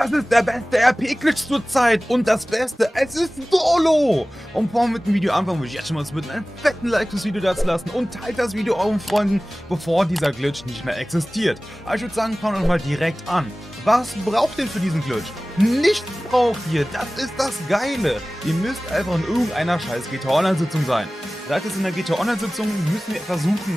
Das ist der beste RP-Glitch zurzeit. Und das Beste, es ist Solo. Und bevor wir mit dem Video anfangen, würde ich jetzt schon mal bitten, einen fetten Like fürs Video da zu lassen. Und teilt das Video euren Freunden, bevor dieser Glitch nicht mehr existiert. Aber ich würde sagen, fangen wir mal direkt an. Was braucht ihr für diesen Glitch? Nichts braucht ihr, das ist das Geile. Ihr müsst einfach in irgendeiner scheiß GTA Online-Sitzung sein. Seit es in der GTA Online-Sitzung müssen wir etwas suchen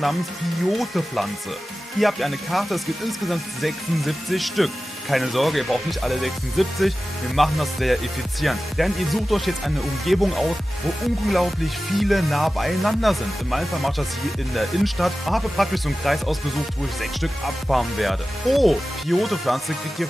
namens Piote-Pflanze. Hier habt ihr eine Karte, es gibt insgesamt 76 Stück. Keine Sorge, ihr braucht nicht alle 76, wir machen das sehr effizient. Denn ihr sucht euch jetzt eine Umgebung aus, wo unglaublich viele nah beieinander sind. In meinem Fall mache ich das hier in der Innenstadt, habe praktisch so einen Kreis ausgesucht, wo ich 6 Stück abfarmen werde. Oh, Piote-Pflanze kriegt ihr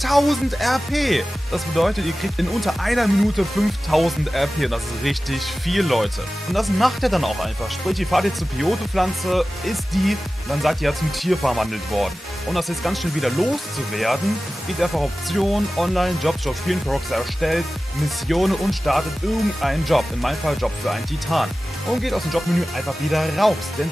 5000 RP. Das bedeutet, ihr kriegt in unter einer Minute 5000 RP und das ist richtig viel, Leute. Und das macht ihr dann auch einfach. Sprich, ihr fahrt jetzt zur Piote-Pflanze, ist die, dann seid ihr ja zum Tier verwandelt worden. Um das jetzt ganz schnell wieder loszuwerden, geht einfach Option, Online, Jobs, Job spielen, Proxy erstellt, Missionen und startet irgendeinen Job. In meinem Fall Job für einen Titan. Und geht aus dem Jobmenü einfach wieder raus, denn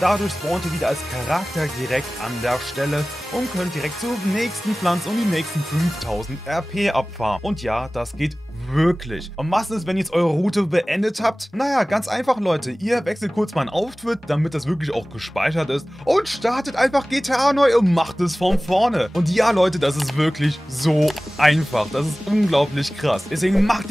dadurch spawnt ihr wieder als Charakter direkt an der Stelle und könnt direkt zur nächsten Pflanze und die nächsten 5000 RP abfahren. Und ja, das geht wirklich. Und was ist, wenn ihr jetzt eure Route beendet habt? Naja, ganz einfach, Leute. Ihr wechselt kurz mal einen Auftritt, damit das wirklich auch gespeichert ist und startet einfach GTA neu und macht es von vorne. Und ja, Leute, das ist wirklich so einfach. Das ist unglaublich krass. Deswegen macht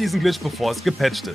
diesen Glitch, bevor es gepatcht ist.